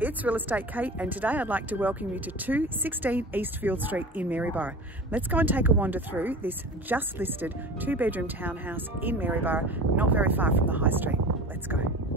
It's Real Estate Kate and today I'd like to welcome you to 216 Eastfield Street in Maryborough. Let's go and take a wander through this just listed two bedroom townhouse in Maryborough, not very far from the High Street. Let's go.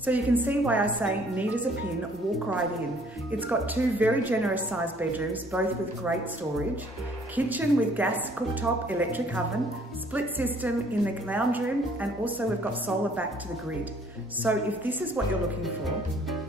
So you can see why I say neat as a pin, walk right in. It's got two very generous sized bedrooms, both with great storage, kitchen with gas cooktop, electric oven, split system in the lounge room, and also we've got solar back to the grid. So if this is what you're looking for,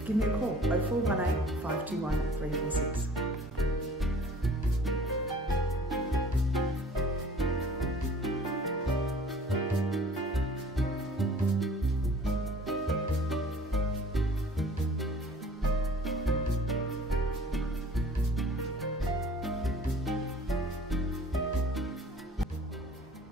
give me a call, 0418 521 346.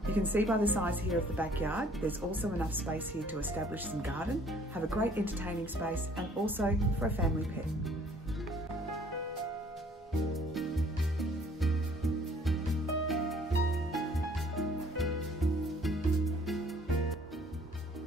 You can see by the size here of the backyard, there's also enough space here to establish some garden, have a great entertaining space and also for a family pet.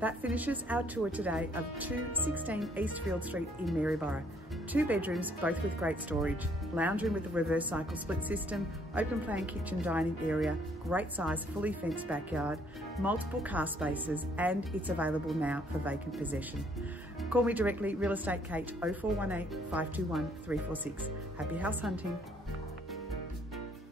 That finishes our tour today of 216 Eastfield Street in Maryborough. Two bedrooms, both with great storage, lounge room with the reverse cycle split system, open plan kitchen dining area, great size fully fenced backyard, multiple car spaces and it's available now for vacant possession. Call me directly, Real Estate Kate 0418 521 346. Happy house hunting.